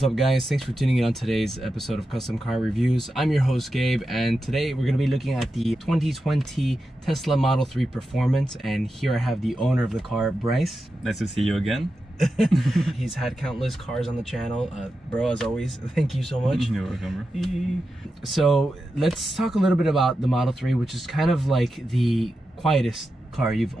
What's up guys? Thanks for tuning in on today's episode of Custom Car Reviews. I'm your host Gabe and today we're going to be looking at the 2020 Tesla Model 3 Performance and here I have the owner of the car, Brice. Nice to see you again. He's had countless cars on the channel. Uh, bro, as always, thank you so much. You're welcome. So let's talk a little bit about the Model 3, which is kind of like the quietest car you've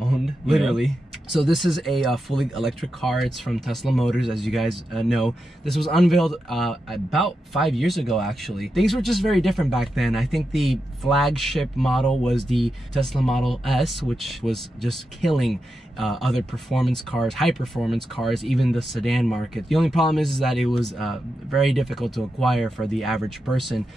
owned, literally. Yeah. So this is a uh, fully electric car. It's from Tesla Motors, as you guys uh, know. This was unveiled uh, about five years ago, actually. Things were just very different back then. I think the flagship model was the Tesla Model S, which was just killing uh, other performance cars, high performance cars, even the sedan market. The only problem is, is that it was uh, very difficult to acquire for the average person.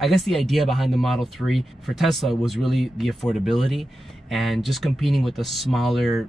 I guess the idea behind the Model 3 for Tesla was really the affordability and just competing with the smaller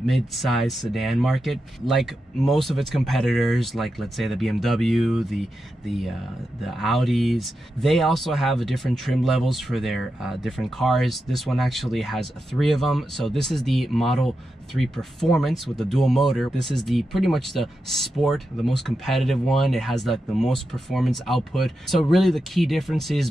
mid-size sedan market like most of its competitors like let's say the BMW the the uh, the Audis they also have different trim levels for their uh, different cars this one actually has three of them so this is the model 3 performance with the dual motor. This is the pretty much the sport the most competitive one. It has like the most performance output. So really the key differences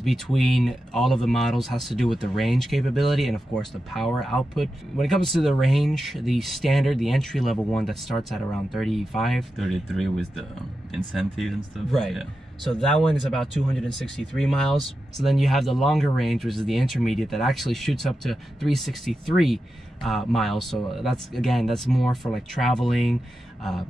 between all of the models has to do with the range capability and of course the power output. When it comes to the range the standard the entry level one that starts at around 35 33 with the um, incentive and stuff? Right. Yeah. So that one is about 263 miles. So then you have the longer range, which is the intermediate that actually shoots up to 363 uh, miles. So that's, again, that's more for like traveling, uh,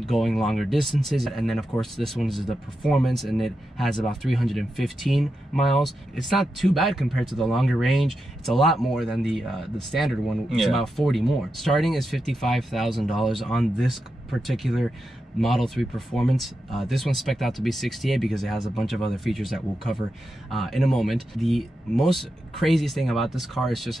going longer distances. And then of course this one is the performance and it has about 315 miles. It's not too bad compared to the longer range. It's a lot more than the uh, the standard one. It's yeah. about 40 more. Starting is $55,000 on this particular Model 3 Performance. Uh, this one's spec'd out to be 68 because it has a bunch of other features that we'll cover uh, in a moment. The most craziest thing about this car is just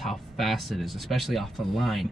how fast it is, especially off the line.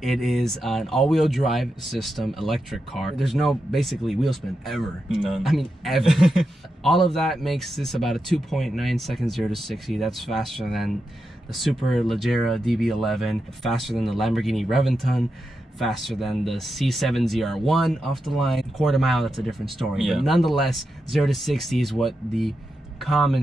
It is an all-wheel drive system electric car. There's no basically wheel spin ever. None. I mean, ever. All of that makes this about a 2.9 seconds 0 to 60. That's faster than the Superleggera DB11, faster than the Lamborghini Reventon, faster than the C7 ZR1 off the line. Quarter mile, that's a different story. Yeah. But nonetheless, 0 to 60 is what the common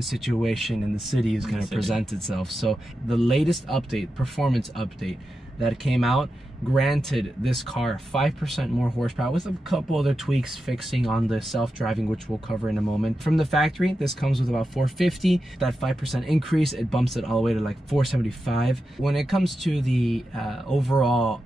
situation in the city is going to present itself. So the latest update, performance update that came out, granted this car 5% more horsepower with a couple other tweaks fixing on the self-driving which we'll cover in a moment. From the factory this comes with about 450 that 5% increase it bumps it all the way to like 475. When it comes to the uh, overall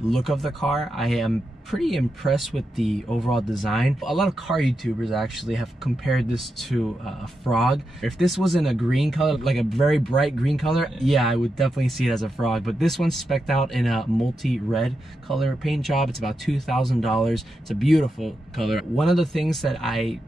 look of the car I am pretty impressed with the overall design. A lot of car YouTubers actually have compared this to uh, a frog. If this was in a green color, like a very bright green color, yeah, I would definitely see it as a frog. But this one's specced out in a multi-red color paint job. It's about $2,000. It's a beautiful color. One of the things that I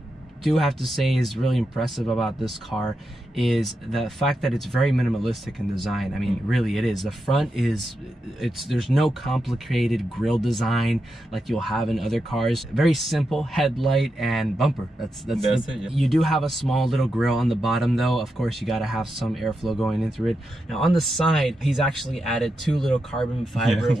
do have to say is really impressive about this car is the fact that it's very minimalistic in design. I mean, mm. really it is. The front is, it's there's no complicated grille design like you'll have in other cars. Very simple headlight and bumper. That's that's, that's the, it, yeah. You do have a small little grille on the bottom though. Of course, you got to have some airflow going into it. Now on the side, he's actually added two little carbon fiber yeah.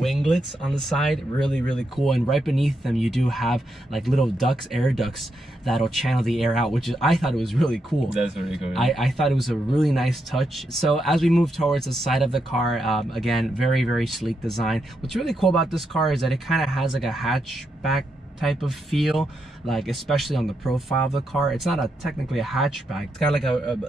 winglets on the side. Really, really cool. And right beneath them, you do have like little ducts, air ducts that'll channel the air out, which is, I thought it was really cool. That's really cool. I, I thought it was a really nice touch. So as we move towards the side of the car, um, again, very, very sleek design. What's really cool about this car is that it kind of has like a hatchback type of feel like especially on the profile of the car. It's not a technically a hatchback. It's got like a, a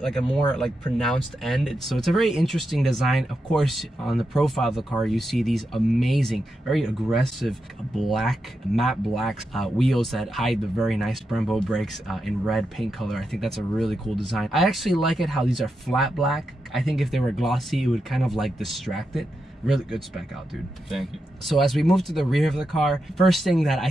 like a more like pronounced end. It's, so it's a very interesting design. Of course on the profile of the car you see these amazing very aggressive black matte black uh, wheels that hide the very nice Brembo brakes uh, in red paint color. I think that's a really cool design. I actually like it how these are flat black. I think if they were glossy it would kind of like distract it really good spec out dude. Thank you. So as we move to the rear of the car first thing that i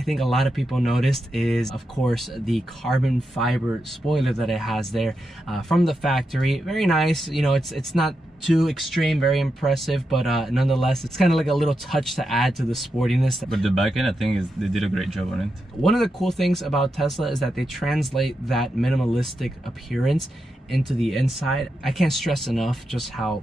think a lot of people noticed is of course the carbon fiber spoiler that it has there uh, from the factory. Very nice you know it's it's not too extreme very impressive but uh, nonetheless it's kind of like a little touch to add to the sportiness. But the back end i think is they did a great job on it. One of the cool things about tesla is that they translate that minimalistic appearance into the inside. I can't stress enough just how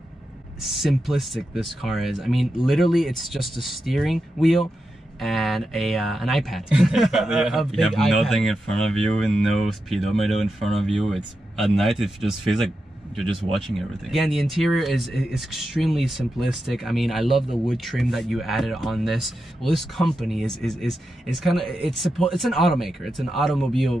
simplistic this car is. I mean, literally it's just a steering wheel and a uh, an iPad. Yeah. A you have iPad. nothing in front of you and no speedometer in front of you. It's at night. It just feels like you're just watching everything. Again, the interior is is extremely simplistic. I mean, I love the wood trim that you added on this. Well, this company is is is, is kind of it's supposed it's an automaker. It's an automobile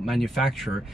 manufacturer,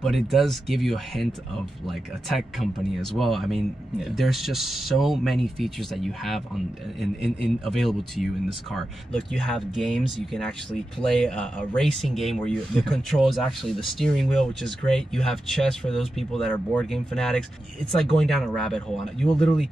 but it does give you a hint of like a tech company as well. I mean, Yeah. there's just so many features that you have on in, in, in available to you in this car. Look, you have games. You can actually play a, a racing game where you the control is actually the steering wheel, which is great. You have chess for those people that are board game fanatics. It's like going down a rabbit hole. You will literally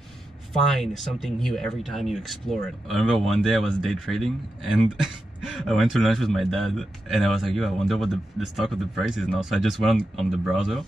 find something new every time you explore it. I remember one day I was day trading and I went to lunch with my dad and I was like, yo, I wonder what the, the stock of the price is now. So I just went on, on the browser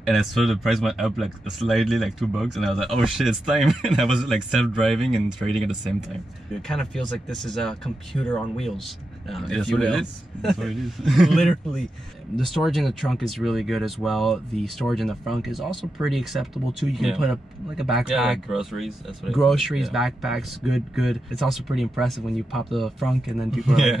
and I saw the price went up like slightly, like two bucks, and I was like, oh shit, it's time. And I was like self-driving and trading at the same time. It kind of feels like this is a computer on wheels. Uh, if That's you what will. it is. That's what it is. literally the storage in the trunk is really good as well the storage in the front is also pretty acceptable too you can Yeah. put a like a backpack yeah, like groceries. That's what I groceries yeah. backpacks good good it's also pretty impressive when you pop the front and then people are like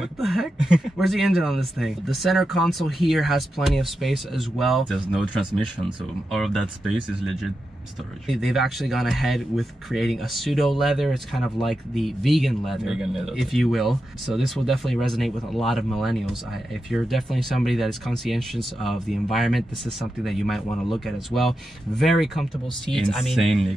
what the heck where's the engine on this thing the center console here has plenty of space as well There's no transmission, so all of that space is legit storage. they've actually gone ahead with creating a pseudo leather it's kind of like the vegan leather Vegan leather. if you will so this will definitely resonate with a lot of millennials I, if you're definitely somebody that is conscientious of the environment this is something that you might want to look at as well very comfortable seats Insanely i mean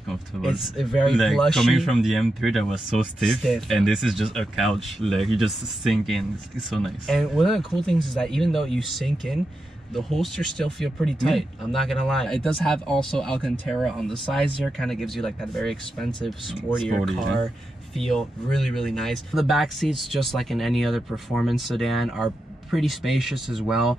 comfortable. it's a very like plushy coming from the M3 that was so stiff, Stiff. and this is just a couch. Like you just sink in. It's, it's so nice. and one of the cool things is that even though you sink in the bolsters still feel pretty tight i'm not gonna lie. It does have also alcantara on the sides here kind of gives you like that very expensive sportier Sporty, yeah. car feel. Really really nice. The back seats just like in any other performance sedan are pretty spacious as well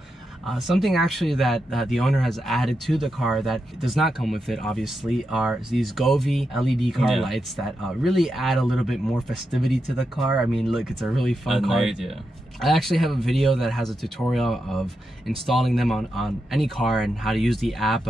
uh, something actually that uh, the owner has added to the car that does not come with it obviously are these Govee LED car Yeah. lights that uh, really add a little bit more festivity to the car I mean look it's a really fun At car night, yeah. I actually have a video that has a tutorial of installing them on, on any car and how to use the app.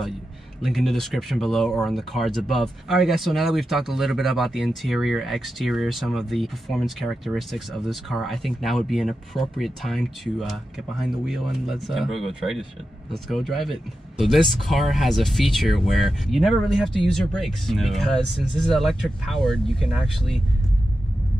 Link in the description below or on the cards above. Alright guys, so now that we've talked a little bit about the interior, exterior, some of the performance characteristics of this car, I think now would be an appropriate time to uh, get behind the wheel and let's uh, go try this shit. let's go drive it. So this car has a feature where you never really have to use your brakes No. because since this is electric powered, you can actually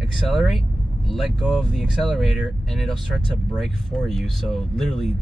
accelerate, let go of the accelerator, and it'll start to brake for you. So literally,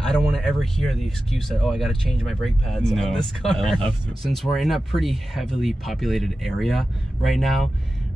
I don't want to ever hear the excuse that oh I got to change my brake pads No, on this car. I don't have to. Since we're in a pretty heavily populated area right now,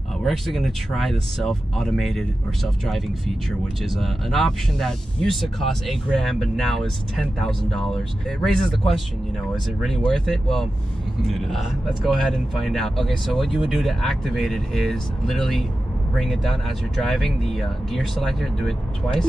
uh, we're actually going to try the self-automated or self-driving feature, which is a, an option that used to cost a grand, but now is ten thousand dollars. It raises the question, you know, is it really worth it? Well, It uh, let's go ahead and find out. Okay, so what you would do to activate it is literally bring it down as you're driving the uh, gear selector. Do it twice.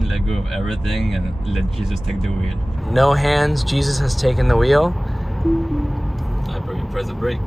Let go of everything and let Jesus take the wheel. No hands. Jesus has taken the wheel. I bro, you press the brake.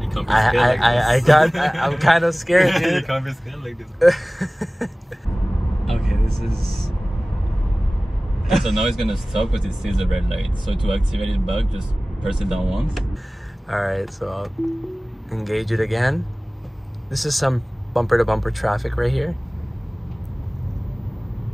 You can't be I scared I, like I, I this. got. I, I'm kind of scared, you can't be scared like this. okay, this is. So now it's gonna stop because it sees the red light. So to activate it back, just press it down once. All right, so I'll engage it again. This is some bumper to bumper traffic right here.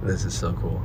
This is so cool.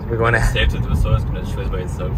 So we're going to. Save to do so, it's gonna choose by itself.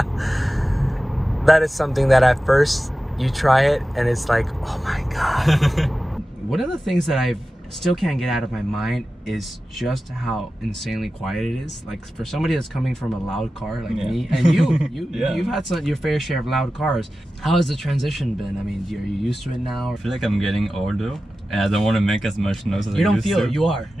that is something that at first you try it and it's like, oh my god. One of the things that I still can't get out of my mind is just how insanely quiet it is. Like for somebody that's coming from a loud car like Yeah. me, and you, you, Yeah. you've had some, your fair share of loud cars. How has the transition been? I mean, are you used to it now? I feel like I'm getting older and I don't want to make as much noise as I You don't used feel to. it. You are.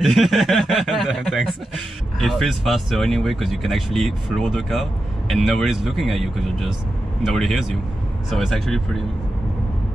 Thanks. It feels faster anyway because you can actually floor the car and nobody's looking at you because you're just nobody hears you. So it's actually pretty.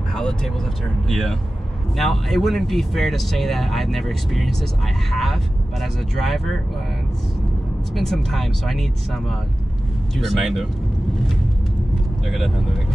How the tables have turned. Yeah. Now, it wouldn't be fair to say that I've never experienced this. I have, but as a driver, well, it's, it's been some time, so I need some uh. Reminder. Look at that handling.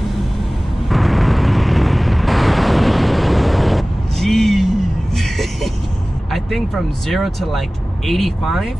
Think from zero to like 85,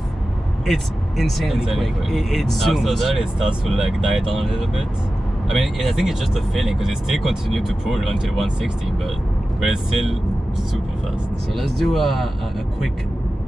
it's insanely, Insanely quick. quick. It, it After that, it starts to like die down a little bit, I mean, I think it's just a feeling because it still continued to pull until 160, but but it's still super fast. So let's do a, a, a quick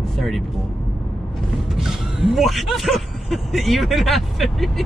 30 pull. what? Even at 30?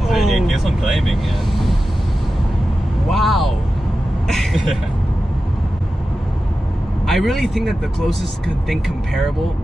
So it keeps oh. on climbing, and Wow. I really think that the closest thing comparable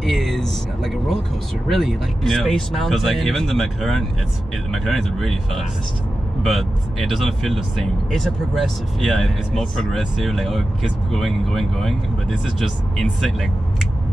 is like a roller coaster, really, like Space Mountain. Because like even the McLaren, it's it, McLaren is really fast, but it doesn't feel the same. it's a progressive. feeling, Yeah, man. it's more progressive. Like oh, it keeps going and going, going. But this is just instant, Like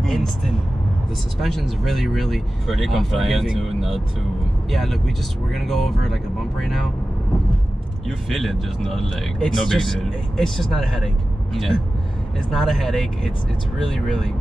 boom. instant. The suspension is really, really pretty uh, compliant to not to. Yeah, look, we just we're gonna go over like a bump right now. You feel it, just not like It's no big just deal. it's just not a headache. Yeah. It's not a headache. It's it's really, really,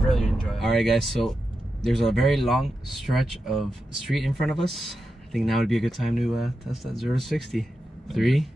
really enjoyable. All right, guys. So there's a very long stretch of street in front of us. I think now would be a good time to uh, test that zero to sixty. Three,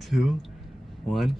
two, one.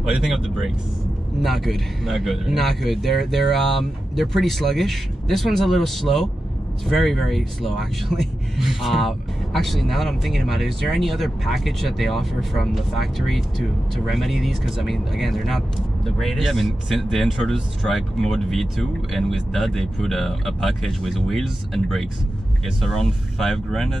What do you think of the brakes? Not good. Not good. Right? Not good. They're they're um they're pretty sluggish. This one's a little slow. It's very very slow actually. uh, actually, now that I'm thinking about it, is there any other package that they offer from the factory to to remedy these? Because I mean, again, they're not the greatest. Yeah, I mean, since they introduced Track Mode V2, and with that they put a, a package with wheels and brakes. It's around five grand, I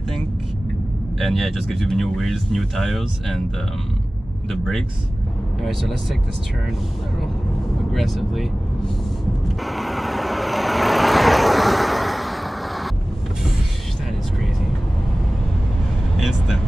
think. And yeah, it just gives you the new wheels, new tires, and um, the brakes. All right, so let's take this turn a little aggressively. That is crazy. Instant.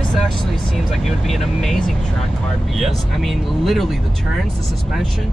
This actually seems like it would be an amazing track car because I mean, literally the turns, the suspension.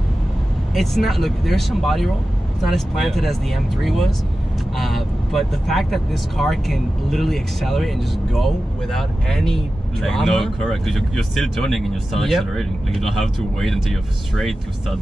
It's not look. There's some body roll. It's not as planted Yeah. as the M3 was, uh, but the fact that this car can literally accelerate and just go without any Like drama. no, correct. Because you're, you're still turning and you start Yep. accelerating. Like you don't have to wait until you're straight to start.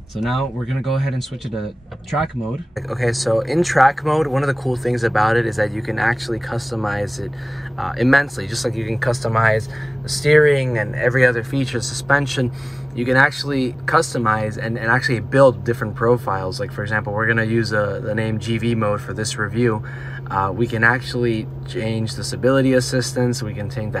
So now we're gonna go ahead and switch it to track mode. Okay, so in track mode, one of the cool things about it is that you can actually customize it uh, immensely. Just like you can customize the steering and every other feature, suspension, you can actually customize and, and actually build different profiles. Like for example, we're gonna use uh, the name GV mode for this review. Uh, we can actually change the stability assistance. We can change the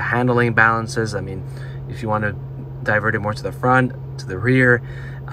handling balances. I mean, if you want to divert it more to the front, to the rear.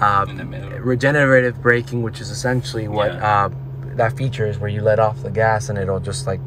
Uh, In the middle. regenerative braking, which is essentially what Yeah. uh, that feature is, where you let off the gas and it'll just like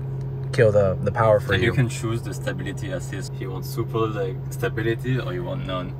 kill the the power for Like you. you can choose the stability assist. You want super like stability or you want none.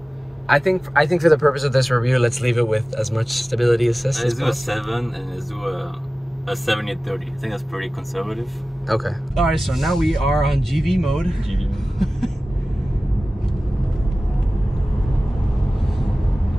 I think I think for the purpose of this review, let's leave it with as much stability assist Let's as do a seven and let's do a a 70 30. I think that's pretty conservative. Okay. All right, so now we are on GV mode. GV.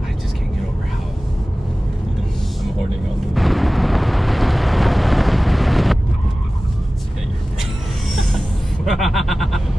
I just can't get over how I'm holding on.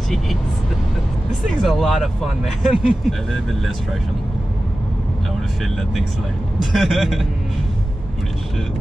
Jeez. This thing's a lot of fun, man. A little bit less traction. I want to feel that thing slide. Holy shit.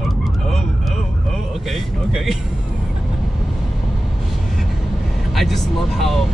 Oh, oh, oh, oh, okay, okay. I just love how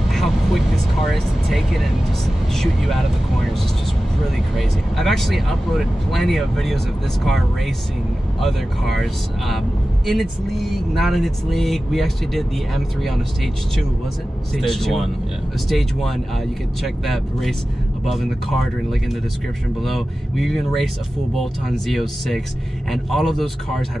how quick this car is to take it and just shoot you out of the corners. It's just really crazy. I've actually uploaded plenty of videos of this car racing other cars um, in its league, not in its league. We actually did the M3 on a stage two, was it? Stage two? one, yeah. A stage one. Uh, you can check that race above in the card or in, link in the description below. We even raced a full bolt-on Z06, and all of those cars had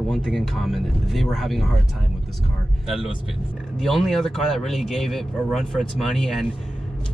one thing in common: they were having a hard time with this car At low speed. the only other car that really gave it a run for its money and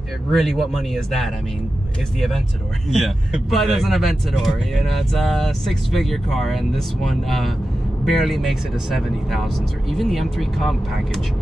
it really what money is that i mean is the aventador Yeah. but it's an aventador you know it's a six figure car and this one uh, barely makes it a 70000s or even the m3 comp package.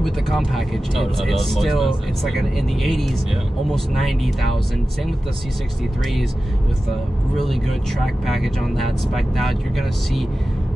With the comp package Oh, it's, it's still expensive, it's like an, in the 80s Yeah. almost 90000 same with the c63s with a really good track package on that spec'd out. You're gonna see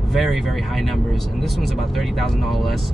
very very high numbers and this one's about $30000 less.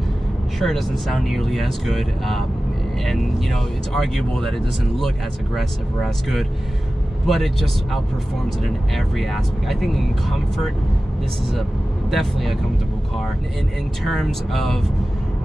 Sure it doesn't sound nearly as good um, and you know it's arguable that it doesn't look as aggressive or as good but it just outperforms it in every aspect. I think in comfort this is a definitely a comfortable car in, in terms of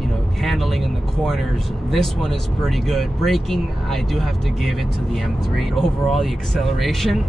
you know, handling in the corners, this one is pretty good. Braking, I do have to give it to the M3. Overall, the acceleration,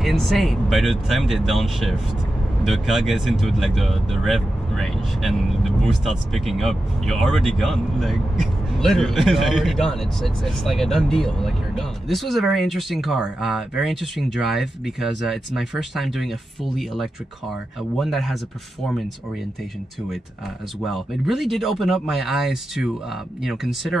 insane. By the time they downshift, the car gets into like the, the rev range and the boost starts picking up, you're already gone. Like literally you're already done. It's, it's it's like a done deal like you're done. This was a very interesting car uh, very interesting drive because uh, it's my first time doing a fully electric car uh, one that has a performance orientation to it uh, as well. It really did open up my eyes to uh, you know consider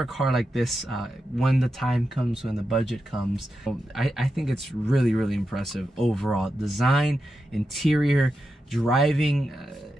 a car like this uh, when the time comes when the budget comes. I, I think it's really really impressive overall design interior driving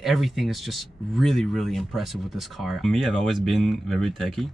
everything is just really really impressive with this car me i've always been very techy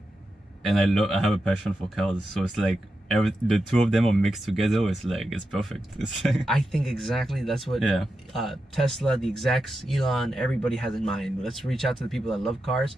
and I love I have a passion for cars, so it's like every, the two of them are mixed together. It's like it's perfect. It's like, I think exactly that's what yeah. uh, Tesla, the execs, Elon, everybody has in mind. Let's reach out to the people that love cars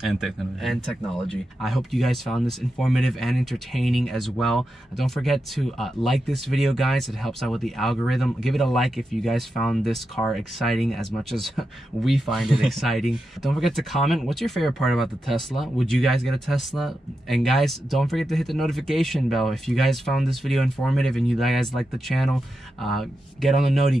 and technology. And technology. I hope you guys found this informative and entertaining as well. Don't forget to uh, like this video, guys. It helps out with the algorithm. Give it a like if you guys found this car exciting as much as we find it exciting. don't forget to comment. What's your favorite part about the Tesla? Would you guys get a Tesla? And guys, don't forget to hit the notification bell. If you guys found this video informative and you guys like the channel, uh, get on the Noti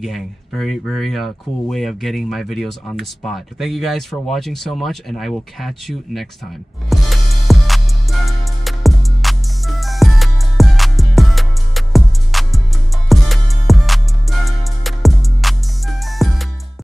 Gang. Very, very uh, cool way of getting my videos on the spot. Thank you guys for watching so much, and I will you next time.